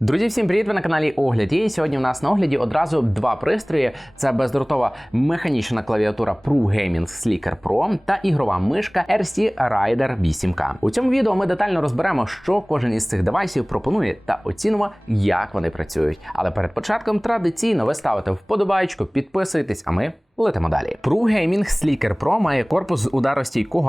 Друзі, всім привіт! Ви на каналі Огляд. І сьогодні у нас на огляді одразу два пристрої: це бездротова механічна клавіатура Pro Gaming Slicker Pro та ігрова мишка RC Rider 8K. У цьому відео ми детально розберемо, що кожен із цих девайсів пропонує, та оцінимо, як вони працюють. Але перед початком традиційно ви ставите вподобайку, підписуєтесь, а ми Летимо далі. Pro Gaming Slicker Pro має корпус ударостійкого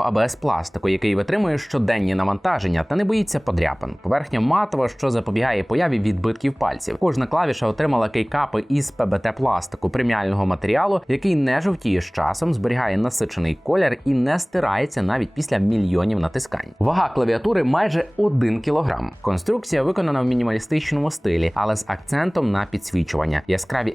АБС пластику, який витримує щоденні навантаження та не боїться подряпин. Поверхня матова, що запобігає появі відбитків пальців. Кожна клавіша отримала кейкапи із ПБТ пластику преміального матеріалу, який не жовтіє з часом, зберігає насичений колір і не стирається навіть після мільйонів натискань. Вага клавіатури майже 1 кг. Конструкція виконана в мінімалістичному стилі, але з акцентом на підсвічування. Яскраві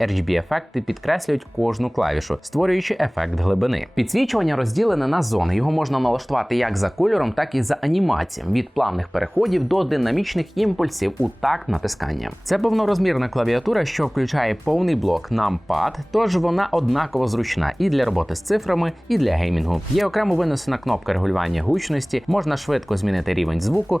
RGB ефекти підкреслюють кожну клавішу створюючи ефект глибини. Підсвічування розділене на зони. Його можна налаштувати як за кольором, так і за анімацією від плавних переходів до динамічних імпульсів у такт натискання. Це повнорозмірна клавіатура, що включає повний блок NumPad, тож вона однаково зручна і для роботи з цифрами, і для геймінгу. Є окремо винесена кнопка регулювання гучності, можна швидко змінити рівень звуку,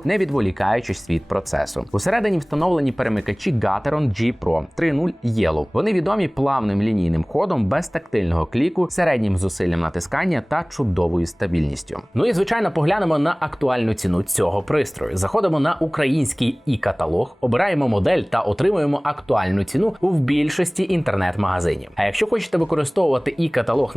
не відволікаючись від процесу. Усередині встановлені перемикачі Gateron G Pro 3.0 Yellow. Вони відомі плавним лінійним ходом без тактильного сильного кліку, середнім зусиллям натискання та чудовою стабільністю. Ну і звичайно, поглянемо на актуальну ціну цього пристрою. Заходимо на український і каталог, обираємо модель та отримуємо актуальну ціну в більшості інтернет-магазинів. А якщо хочете використовувати і каталог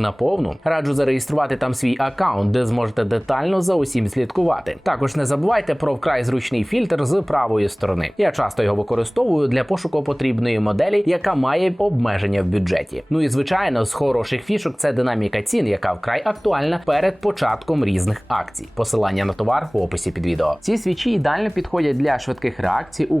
наповну, раджу зареєструвати там свій аккаунт, де зможете детально за усім слідкувати. Також не забувайте про вкрай зручний фільтр з правої сторони. Я часто його використовую для пошуку потрібної моделі, яка має обмеження в бюджеті. Ну і звичайно, з хорошим хороших фішок це динаміка цін, яка вкрай актуальна перед початком різних акцій. Посилання на товар в описі під відео. Ці свічі ідеально підходять для швидких реакцій у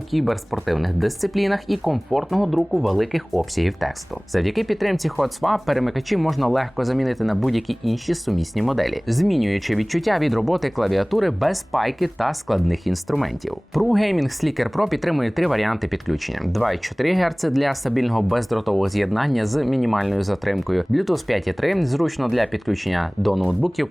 кіберспортивних дисциплінах і комфортного друку великих обсягів тексту. Завдяки підтримці HotSwap перемикачі можна легко замінити на будь-які інші сумісні моделі, змінюючи відчуття від роботи клавіатури без пайки та складних інструментів. Pro Gaming Slicker Pro підтримує три варіанти підключення: 2,4 Гц для стабільного бездротового з'єднання з мінімальною затримкою. Bluetooth 5.3 зручно для підключення до ноутбуків,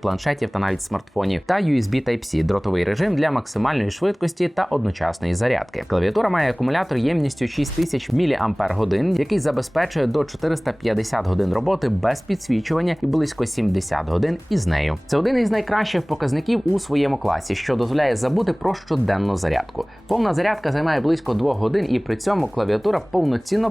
планшетів та навіть смартфонів, та USB Type-C дротовий режим для максимальної швидкості та одночасної зарядки. Клавіатура має акумулятор ємністю 6000 мАч, який забезпечує до 450 годин роботи без підсвічування і близько 70 годин із нею. Це один із найкращих показників у своєму класі, що дозволяє забути про щоденну зарядку. Повна зарядка займає близько 2 годин, і при цьому клавіатура повноцінно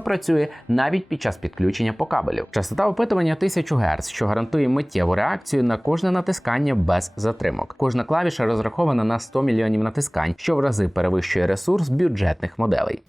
працює навіть під час підключення по кабелю. Частота опитування опитування 1000 Гц, що гарантує миттєву реакцію на кожне натискання без затримок. Кожна клавіша розрахована на 100 мільйонів натискань, що в рази перевищує ресурс бюджетних моделей.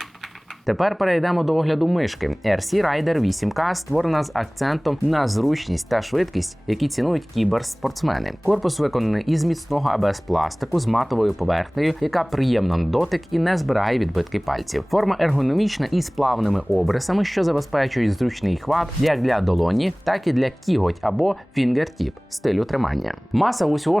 Тепер перейдемо до огляду мишки. RC Rider 8K створена з акцентом на зручність та швидкість, які цінують кіберспортсмени. Корпус виконаний із міцного абс пластику з матовою поверхнею, яка приємна на дотик і не збирає відбитки пальців. Форма ергономічна із плавними обрисами, що забезпечують зручний хват як для долоні, так і для кіготь або фінгертіп стилю тримання. Маса усього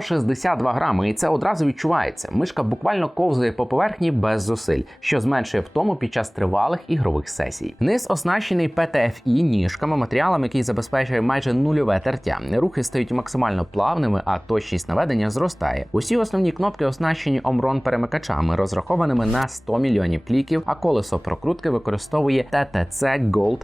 62 грами, і це одразу відчувається. Мишка буквально ковзає по поверхні без зусиль, що зменшує втому під час тривалих тривалих ігрових сесій. Низ оснащений PTFE ніжками, матеріалом, який забезпечує майже нульове тертя. Рухи стають максимально плавними, а точність наведення зростає. Усі основні кнопки оснащені Omron перемикачами, розрахованими на 100 мільйонів кліків, а колесо прокрутки використовує TTC Gold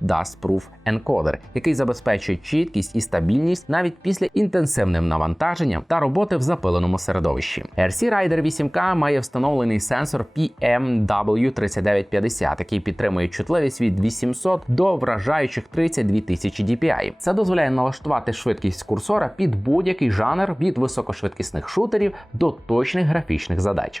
Dust Proof Encoder, який забезпечує чіткість і стабільність навіть після інтенсивним навантаженням та роботи в запиленому середовищі. RC Rider 8K має встановлений сенсор PMW3950, який підтримує чутливість від 800 до вражаючих 32 тисячі DPI. Це дозволяє налаштувати швидкість курсора під будь-який жанр від високошвидкісних шутерів до точних графічних задач.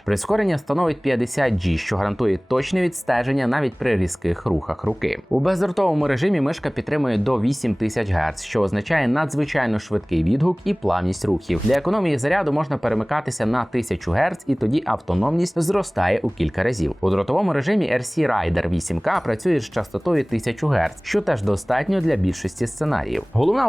Прискорення становить 50 G, що гарантує точне відстеження навіть при різких рухах руки. У бездротовому режимі мишка підтримує до 8000 Гц, що означає надзвичайно швидкий відгук і плавність рухів. Для економії заряду можна перемикатися на 1000 Гц, і тоді автономність зростає у кілька разів. У дротовому режимі RC Rider Rider 8K працює з частотою 1000 Гц, що теж достатньо для більшості сценаріїв. Головна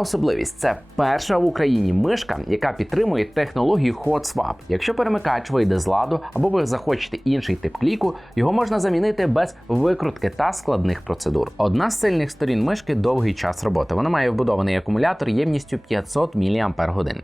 особливість це перша в Україні мишка, яка підтримує технологію Hot Swap. Якщо перемикач вийде з ладу або ви захочете інший тип кліку, його можна замінити без викрутки та складних процедур. Одна з сильних сторін мишки довгий час роботи. Вона має вбудований акумулятор ємністю 500 мАч.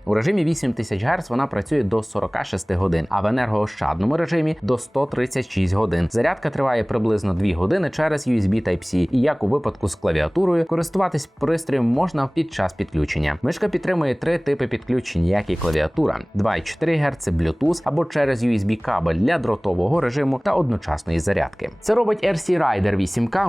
У режимі 8000 Гц вона працює до 46 годин, а в енергоощадному режимі до 136 годин. Зарядка триває приблизно 2 години через USB Type-C. І як у випадку з клавіатурою, користуватись пристроєм можна під час підключення. Мишка підтримує три типи підключень, як і клавіатура: 2,4 Гц, Bluetooth або через USB кабель для дротового режиму та одночасної зарядки. Це робить RC Rider 8K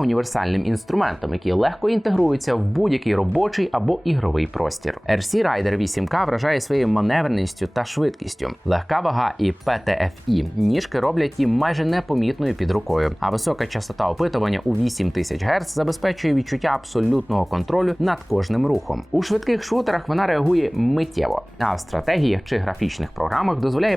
універсальним інструментом, який легко інтегрується в будь-який робочий або ігровий простір. RC Rider 8K вражає своєю маневреністю та швидкістю. Легка вага і PTFE ніжки роблять її майже непомітною під рукою, а висока частота опитування у 8000 Гц забезпечує відчуття абсолютного контролю над кожним рухом. У швидких шутерах вона реагує миттєво, а в стратегіях чи графічних програмах дозволяє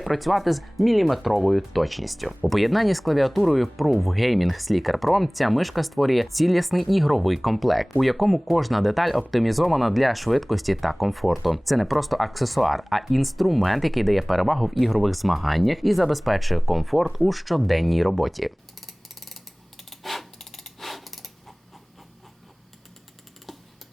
працювати з міліметровою точністю. У поєднанні з клавіатурою Proof Gaming Slicker Pro ця мишка створює цілісний ігровий комплект, у якому кожна деталь оптимізована для швидкості та комфорту. Це не просто аксесуар, а інструмент, який дає перевагу в ігрових змаганнях і забезпечує комфорт у щоденній роботі.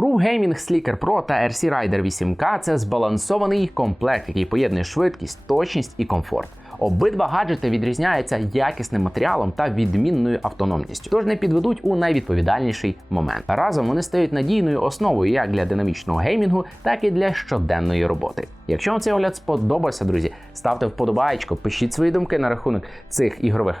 Proof Gaming Slicker Pro та RC Rider 8K це збалансований комплект, який поєднує швидкість, точність і комфорт. Обидва гаджети відрізняються якісним матеріалом та відмінною автономністю, тож не підведуть у найвідповідальніший момент. Разом вони стають надійною основою як для динамічного геймінгу, так і для щоденної роботи. Якщо вам цей огляд сподобався, друзі, ставте вподобайку, пишіть свої думки на рахунок цих ігрових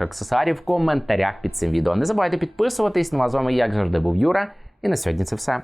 аксесуарів в коментарях під цим відео. Не забувайте підписуватись. Ну а з вами, як завжди, був Юра. І на сьогодні це все.